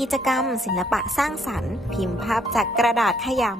กิจกรรม ศิลปะสร้างสรรค์ พิมพ์ภาพจากกระดาษขยำ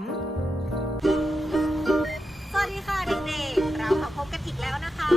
สวัสดีค่ะเด็กๆ เรามาพบกันอีกแล้วนะคะ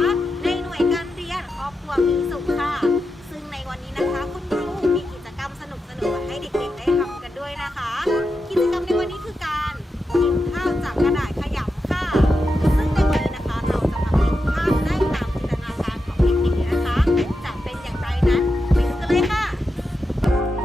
ในหน่วยการเรียนครอบครัวมีสุขค่ะ ซึ่งในวันนี้นะคะ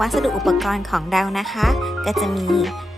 วัสดุอุปกรณ์ของเรานะคะ ก็จะมี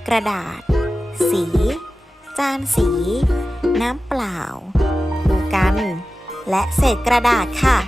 กระดาษ สี จานสี น้ำเปล่าภูกัน และเศษกระดาษค่ะ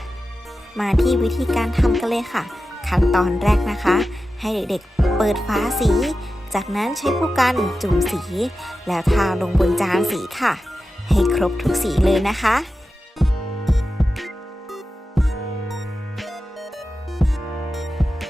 มาที่วิธีการทำกันเลยค่ะ ขั้นตอนแรกนะคะ ให้เด็กๆเปิดฝาสี จากนั้นใช้ผู้กันจุ่มสี แล้วทาลงบนจานสีค่ะ ให้ครบทุกสีเลยนะคะ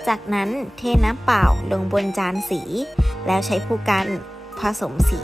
จากนั้นเทน้ำเปล่าลงบนจานสี แล้วใช้ผู้กันผสมสี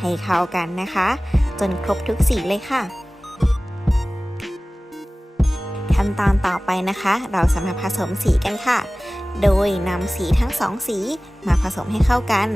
ให้เข้ากันนะคะ จนครบทุกสีเลยค่ะ ขั้นตอนต่อไปนะคะ เราจะมาผสมสีกันค่ะ โดยนำสีทั้งสองสีมาผสมให้เข้ากัน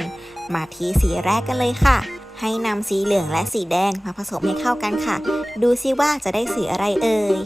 มาที่สีแรกกันเลยค่ะ ให้นำสีเหลืองและสีแดงมาผสมให้เข้ากันค่ะ ดูซิว่าจะได้สีอะไรเอ่ย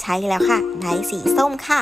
ใช่แล้วค่ะ ได้สีส้มค่ะ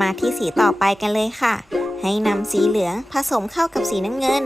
มาที่สีต่อไปกันเลยค่ะ ให้นำสีเหลืองผสมเข้ากับสีน้ำเงิน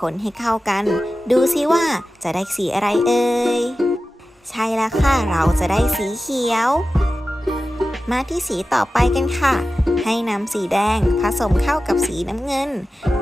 คนให้เข้ากัน ดูซิว่าจะได้สีอะไรเอ่ย ใช่แล้วค่ะเราจะได้สีเขียว มาที่สีต่อไปกันค่ะ ให้นำสีแดงผสมเข้ากับสีน้ำเงิน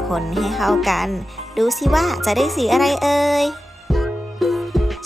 คนให้เข้ากัน ดูซิว่าจะได้สีอะไรเอ่ย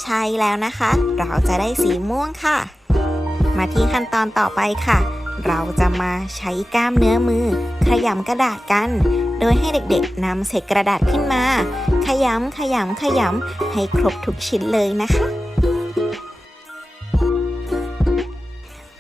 ใช่แล้วนะคะ เราจะได้สีม่วงค่ะ มาที่ขั้นตอนต่อไปค่ะ เราจะมาใช้กล้ามเนื้อมือ ขยำกระดาษกัน โดยให้เด็กๆนำเศษกระดาษขึ้นมา ขยำขยำขยำให้ครบทุกชิ้นเลยนะคะ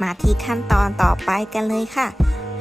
มาที่ขั้นตอนต่อไปกันเลยค่ะ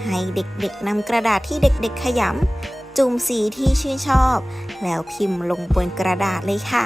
ให้เด็กๆนำกระดาษที่เด็กๆ ขยำจุ่มสีที่ชื่นชอบ แล้วพิมพ์ลงบนกระดาษเลยค่ะ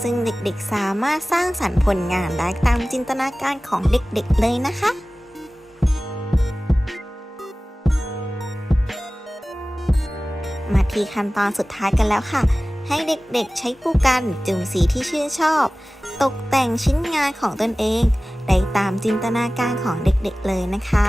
ซึ่งเด็กๆ สามารถสร้างสรรค์ผลงานได้ตามจินตนาการของเด็กๆ เลยนะคะ มาที่ขั้นตอนสุดท้ายกันแล้วค่ะ ให้เด็กๆใช้ผู้กันจุ่มสีที่ชื่นชอบ ตกแต่งชิ้นงานของตนเอง ได้ตามจินตนาการของเด็กๆเลยนะคะ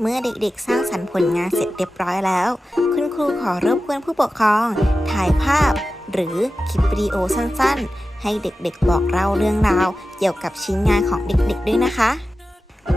เมื่อเด็กๆสร้างสรรค์ผลงานเสร็จเรียบร้อยแล้ว คุณครูขอรบกวนผู้ปกครอง ถ่ายภาพ หรือคลิปวิดีโอสั้นๆ ให้เด็กๆบอกเล่าเรื่องราว เกี่ยวกับชิ้นงานของเด็กๆด้วยนะคะ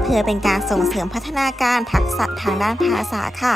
เพื่อเป็นการส่งเสริมพัฒนาการทักษะทางด้านภาษาค่ะ